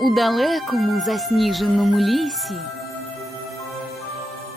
У далекому засніженому лісі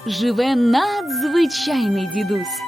живе надзвичайний дідусь.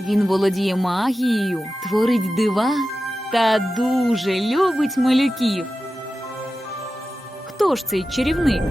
Він володіє магією, творить дива та дуже любить малюків. Хто ж цей чарівник?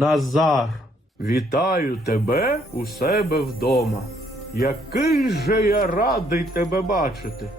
Назар, вітаю тебе у себе вдома. Який же я радий тебе бачити.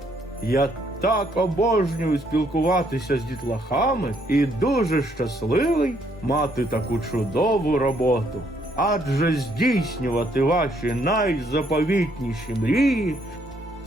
Я так обожнюю спілкуватися з дітлахами і дуже щасливий мати таку чудову роботу. Адже здійснювати ваші найзаповітніші мрії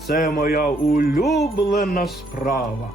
це моя улюблена справа.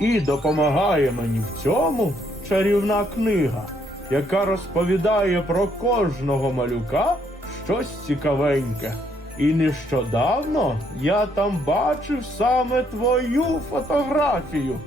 І допомагає мені в цьому чарівна книга, яка розповідає про кожного малюка щось цікавеньке. І нещодавно я там бачив саме твою фотографію.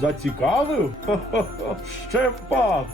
Зацікавив? Ще пак.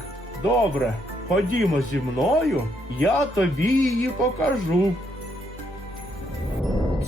Добре, ходімо зі мною, я тобі її покажу.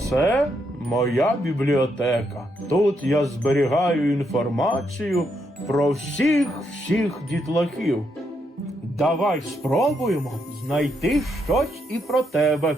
Це моя бібліотека. Тут я зберігаю інформацію про всіх всіх дітлахів. Давай спробуємо знайти щось і про тебе.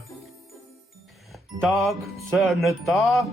Так, це не та,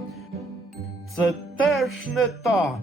це теж не та.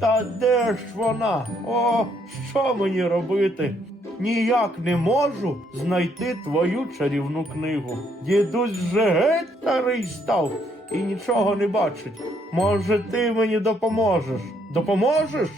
Та де ж вона? О, що мені робити? Ніяк не можу знайти твою чарівну книгу. Дідусь вже геть старий став і нічого не бачить. Може, ти мені допоможеш? Допоможеш?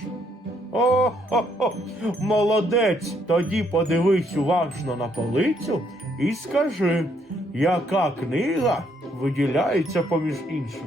О, хо, хо, молодець. Тоді подивись уважно на полицю і скажи, яка книга виділяється поміж інших.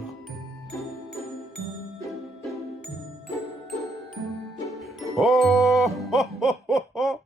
О, хо, хо, хо, хо.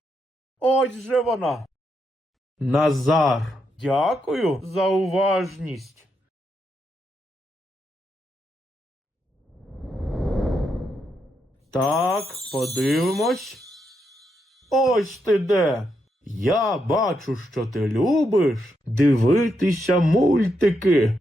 Ось же вона. Назар. Дякую за уважність. Так, подивимось. Ось ти де. Я бачу, що ти любиш дивитися мультики.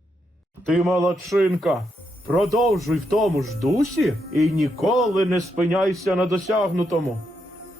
Ти молодчинка. Продовжуй в тому ж дусі і ніколи не спиняйся на досягнутому.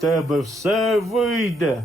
Тебе все вийде.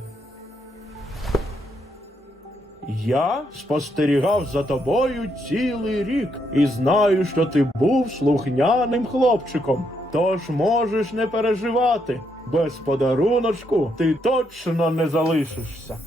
Я спостерігав за тобою цілий рік і знаю, що ти був слухняним хлопчиком. Тож можеш не переживати. Без подаруночку ти точно не залишишся.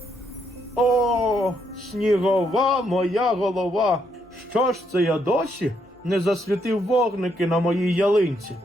О, снігова моя голова. Що ж це я досі не засвітив вогники на моїй ялинці?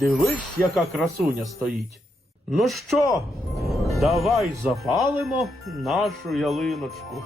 Дивись, яка красуня стоїть. Ну що, давай запалимо нашу ялиночку.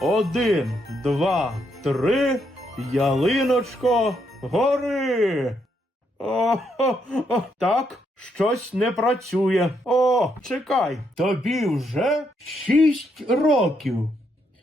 Один, два, три, ялиночко, гори. О, о, о, так, щось не працює. О, чекай, тобі вже шість років.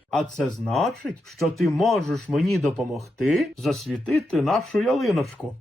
А це значить, що ти можеш мені допомогти засвітити нашу ялиночку.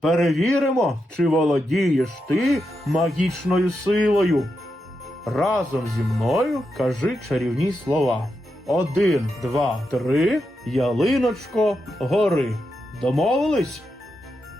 Перевіримо, чи володієш ти магічною силою. Разом зі мною кажи чарівні слова. Один, два, три, ялиночко, гори. Домовились?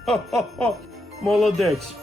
Хо-хо-хо, молодець.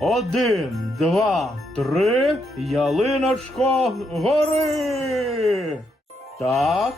Один, два, три, ялиночко, гори. Так.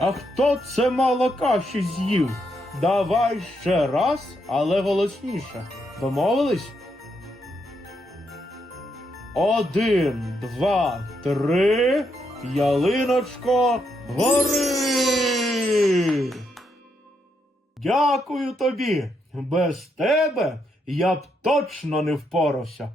А хто це мало каші з'їв? Давай ще раз, але голосніше. Домовились? Один, два, три, ялиночко, гори. Дякую тобі. Без тебе я б точно не впорався.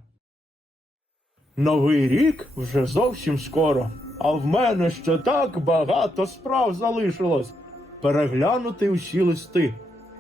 Новий рік вже зовсім скоро, а в мене ще так багато справ залишилось. Переглянути усі листи,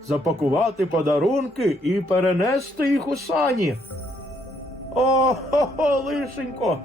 запакувати подарунки і перенести їх у сані. О, лишенько,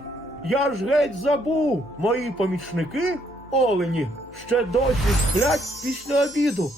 я ж геть забув. Мої помічники, олені, ще досі сплять після обіду.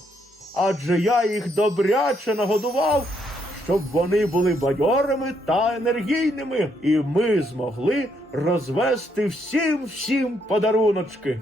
Адже я їх добряче нагодував щоб вони були бадьорими та енергійними, і ми змогли розвести всім всім подаруночки.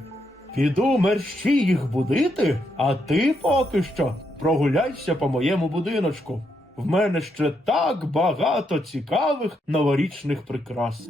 Піду мерщі їх будити, а ти поки що прогуляйся по моєму будиночку. В мене ще так багато цікавих новорічних прикрас.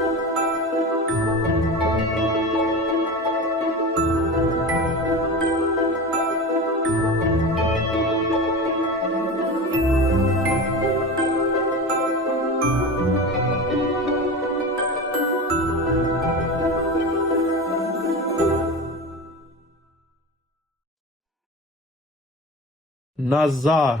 Назар.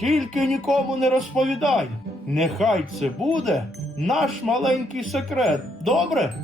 Тільки нікому не розповідай. Нехай це буде наш маленький секрет. Добре?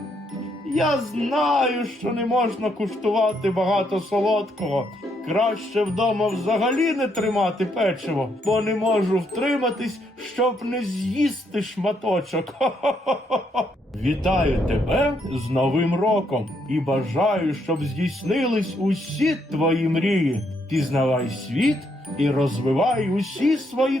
Я знаю, що не можна куштувати багато солодкого. Краще вдома взагалі не тримати печиво, бо не можу втриматись, щоб не з'їсти шматочок. Хо-хо-хо-хо. Вітаю тебе з Новим роком і бажаю, щоб здійснились усі твої мрії. Пізнавай світ і розвивай усі свої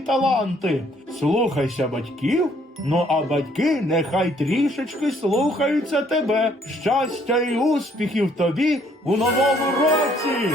таланти. Слухайся батьків. Ну а батьки нехай трішечки слухаються тебе. Щастя і успіхів тобі у новому році!